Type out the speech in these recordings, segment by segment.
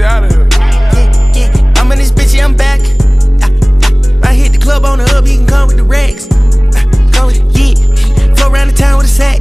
stay out of here. Yeah, yeah. I'm in this bitch, yeah, I'm back. I, I, I hit the club on the hub, he can come with the racks. Uh, come with it, yeah. Flow around the town with a sack.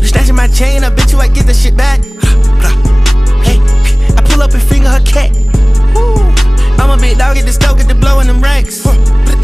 You snatching my chain, I bet you I get that shit back. Hey, I pull up and finger her cat. I'm a big dog, get the stove, get the blow in them racks.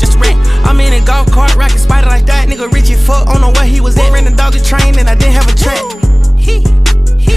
Just rack. I'm in a golf cart, rockin' spider like that. Nigga Richie fuck, don't know where he was at. Ran the dog a train and I didn't have a track.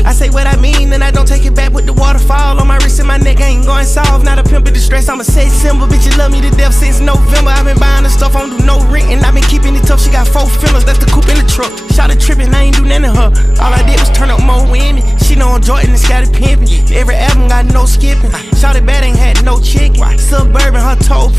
I say what I mean, and I don't take it back with the waterfall on my wrist and my neck. I ain't going soft, not a pimp in distress. I'm a sex symbol, bitch. You love me to death since November. I've been buying the stuff, I don't do no rent, and I've been keeping it tough. She got four fillers, that's the coupe in the truck. Shot a trippin', I ain't do nothing to her. All I did was turn up more women. She know I'm Jordan and scattered pimpin'. Every album got no skipping. Shot it bad, ain't had no chicken. Suburban, her toe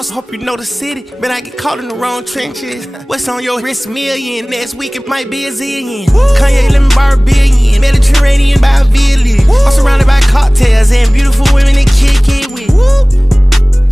it. You get lost, hope you know the city. But I get caught in the wrong trenches. What's on your wrist? Million. Next week it might be a zillion. Kanye, let me borrow a billion. Mediterranean by a village. I'm surrounded by cocktails and beautiful women to kick it with.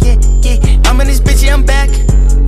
Yeah, yeah. I'm in this bitch, yeah, I'm back.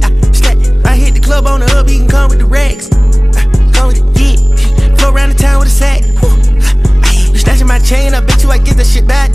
Ah, I. I hit the club on the hub, he can come with the racks. Uh, come with it, yeah. Flow around the town with a sack. You ah, snatching my chain, I bet you I get that shit back.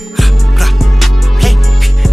Hey,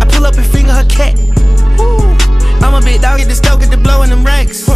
I pull up and finger her cat. I'm a big dog, get the stove, get the blow in them racks.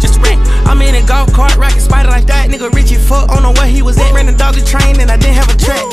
Just rack. I'm in a golf cart, rockin' spider like that. Nigga Richie fuck, don't know where he was at. Ran the dog a train and I didn't have a track.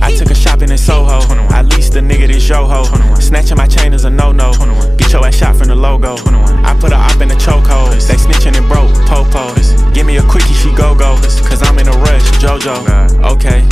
I took a shopping in Soho. I leased a nigga this yo ho. Snatching my chain is a no no. Get your ass shot from the logo. I put a op in the chokehold. They snitching and broke. Popo. Give me a quickie, she go go. Cause I'm in a rush. JoJo. Okay.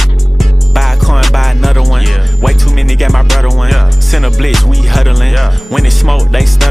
Buy a coin, buy another one. Yeah. Way too many, got my brother one. Send a blitz, we huddling. When it smoke, they stuttering.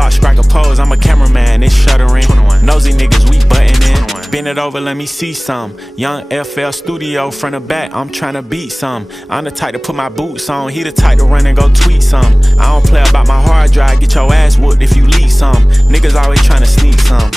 Switch on Glock, strike a pose. I'm a cameraman, it's shuddering. Nosy niggas, we buttoning. Bend it over, let me see some. Young FL studio, front to back, I'm tryna beat some. I'm the type to put my boots on, he the type to run and go tweet some. I don't play about my hard drive, get your ass whooped if you leak some. Niggas always tryna sneak some.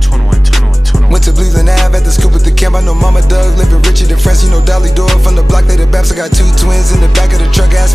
21, 21, 21. Went to Cleveland Ave at the scoop at the camp. I know Mama Doug living richer than France. You know Dolly Door from the block. They the Baps. I got two twins in the back of the truck. Ass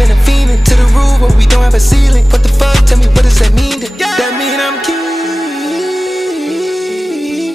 I'm a feeling. To the roof where we don't have a ceiling. What the fuck? Tell me what does that mean? That mean I'm key.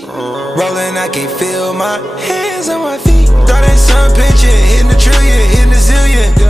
Rolling, I can feel my hands on my feet. Thought that sun pitching, hitting the trillion, hitting the zillion.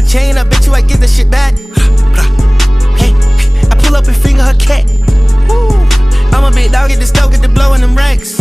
My chain, I bet you I get that shit back. Hey, I pull up and finger her cat. I'm a big dog, get the stove, get the blow in them racks.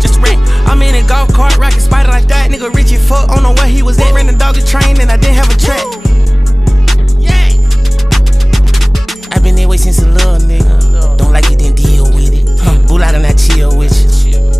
Just rack. I'm in a golf cart, rockin' spider like that. Nigga Richie fuck, don't know where he was at. Ran the dog a train and I didn't have a track. Yeah. i been there way since a little nigga. Don't like it, then deal with it. Bull out and I chill with you.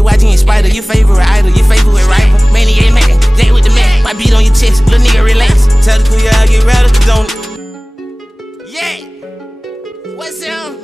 YG and Spider, your favorite idol, your favorite rival. Manny A man, Jay with the man. My beat on your chest, little nigga relax. Tell the crew y'all get radicals on it. Yeah. What's up?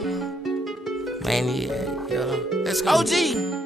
Man, yeah, yo. Let's go. OG.